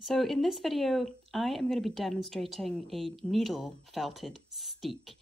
So in this video, I am going to be demonstrating a needle felted steek.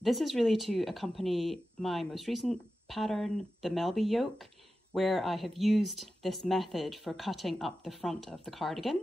This is really to accompany my most recent pattern, the Melby yoke, where I have used this method for cutting up the front of the cardigan.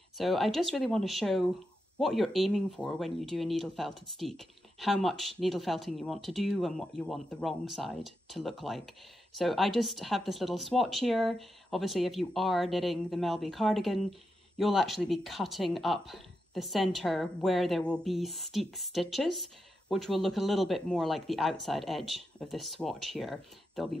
So I just really want to show what you're aiming for when you do a needle felted steek, how much needle felting you want to do and what you want the wrong side to look like. So I just have this little swatch here. Obviously, if you are knitting the Melby cardigan, you'll actually be cutting up the center where there will be steek stitches, which will look a little bit more like the outside edge of this swatch here. There'll be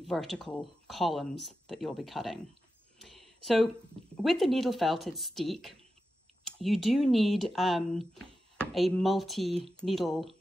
vertical columns that you'll be cutting. So with the needle felted steek, you do need um, a multi-needle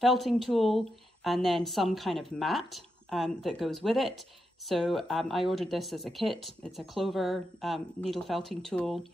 felting tool and then some kind of mat um, that goes with it. So um, I ordered this as a kit. It's a clover um, needle felting tool.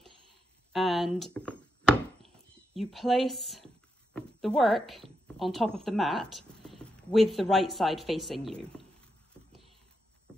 And you place the work on top of the mat with the right side facing you.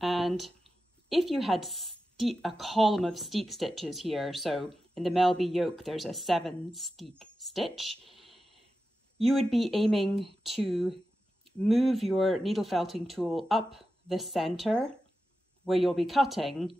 And if you had a column of steek stitches here, so in the Melby yoke there's a seven steek stitch, you would be aiming to move your needle felting tool up the center where you'll be cutting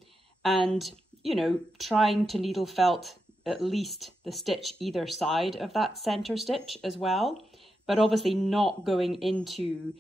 and, you know, trying to needle felt at least the stitch either side of that center stitch as well, but obviously not going into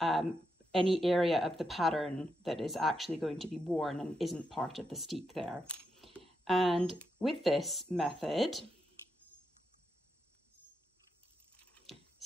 um, any area of the pattern that is actually going to be worn and isn't part of the steek there. And with this method,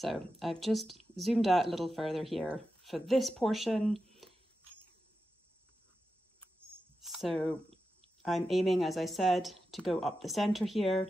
So I've just zoomed out a little further here for this portion. So I'm aiming, as I said, to go up the center here.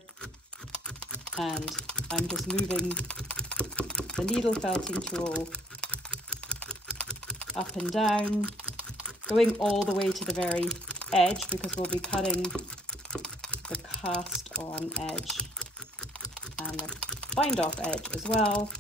And I'm just moving the needle felting tool up and down, going all the way to the very edge because we'll be cutting the cast on edge and the bind off edge as well.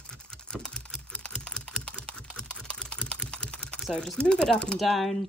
So just move it up and down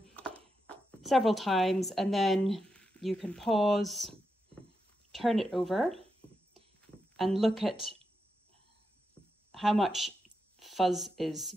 several times and then you can pause, turn it over and look at how much fuzz is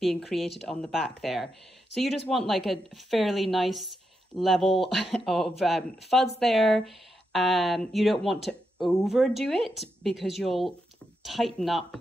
being created on the back there. So you just want like a fairly nice level of um, fuzz there. Um, you don't want to overdo it because you'll tighten up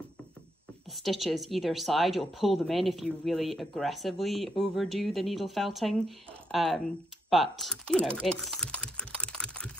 the stitches either side. You'll pull them in if you really aggressively overdo the needle felting. Um, but, you know, it's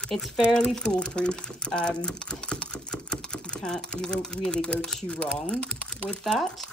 it's fairly foolproof. Um, you can't, you won't really go too wrong with that.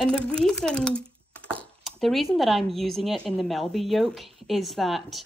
And the reason, the reason that I'm using it in the Melby yoke is that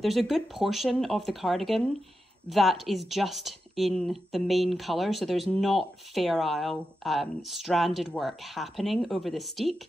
there's a good portion of the cardigan that is just in the main colour. So there's not Fair Isle um, stranded work happening over the steek.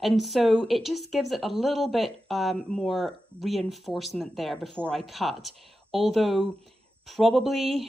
And so it just gives it a little bit um, more reinforcement there before I cut. Although probably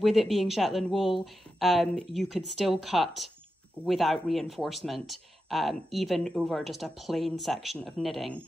with it being Shetland wool, um, you could still cut without reinforcement, um, even over just a plain section of knitting.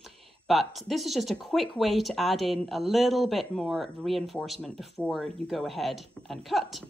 But this is just a quick way to add in a little bit more reinforcement before you go ahead and cut.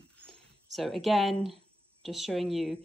So again, just showing you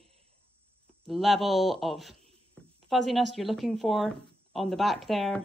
the level of fuzziness you're looking for on the back there.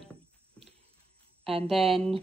And then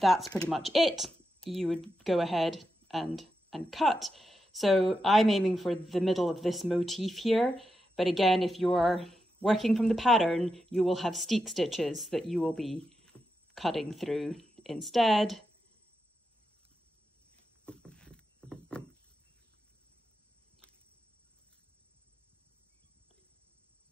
that's pretty much it. You would go ahead and, and cut. So I'm aiming for the middle of this motif here. But again, if you're working from the pattern, you will have steek stitches that you will be cutting through instead.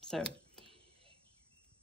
So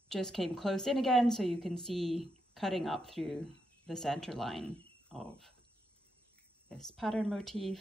just came close in again so you can see cutting up through the center line of this pattern motif.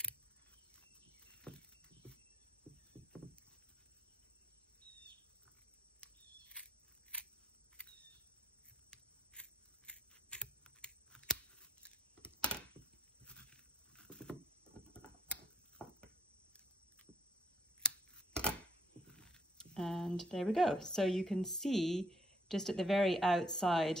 And there we go. So you can see just at the very outside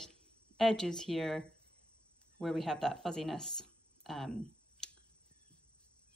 edges here where we have that fuzziness um,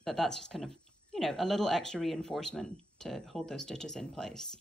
that that's just kind of you know a little extra reinforcement to hold those stitches in place